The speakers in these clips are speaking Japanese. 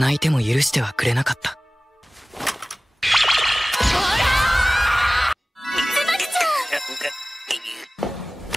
泣いても許してはくれなかった。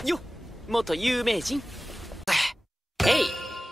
よ元有名人。えい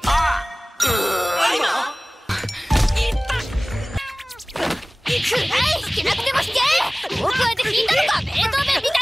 ああくらい。弾けなくても僕はで弾いたのか。ベートーベンみたい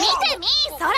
てみ空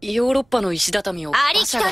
ヨーロッパの石畳をありきたりイ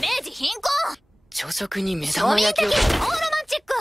メージ貧困。朝食に目庶玉焼きを民的超ロマンチック。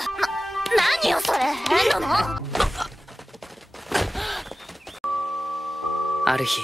な何よそれ変なの？ある日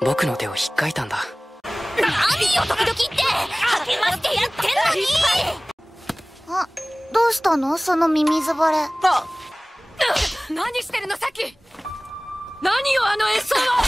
僕の手を引っかいたんだ。何よ時々って。励ましてやってんのにあどうしたの？そのミミズバレ。何してるのさっき？何よあの演奏は？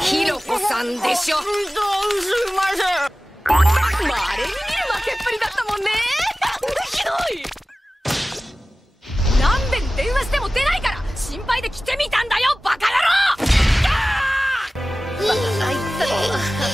ひろこさんでしょ。まれに見る負けっぷりだったもんね。ひどい。何遍電話しても出ないから心配で来てみたんだよバカ野郎！わ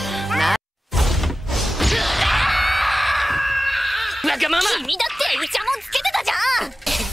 君だってイチャモンつけてたじゃん。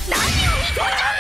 何を見てた。ん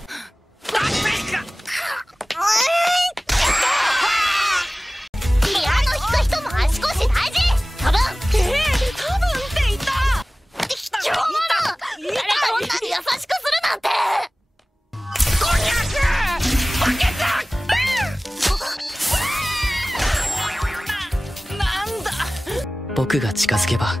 僕が近づけば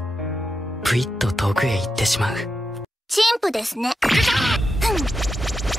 ぷいっと遠くへ行ってしまう。チンプですね。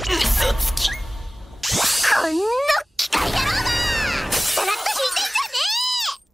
嘘つき。こんな機械だろうが。さらっと弾いてんじゃね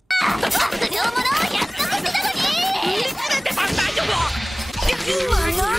え。悪霊者をやっとくしてたのに。てたんだよ今なんつっ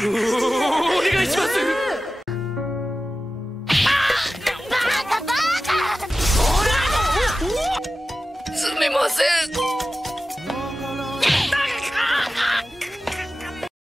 お願いします。すみません。